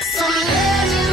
Some legends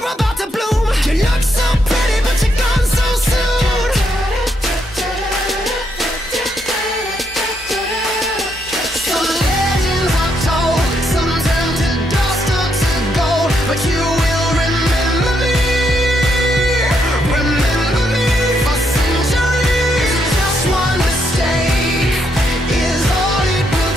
blossom. You're